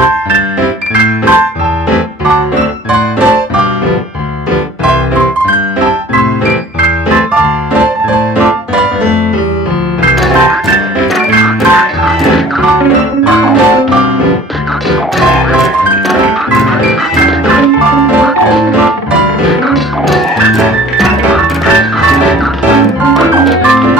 you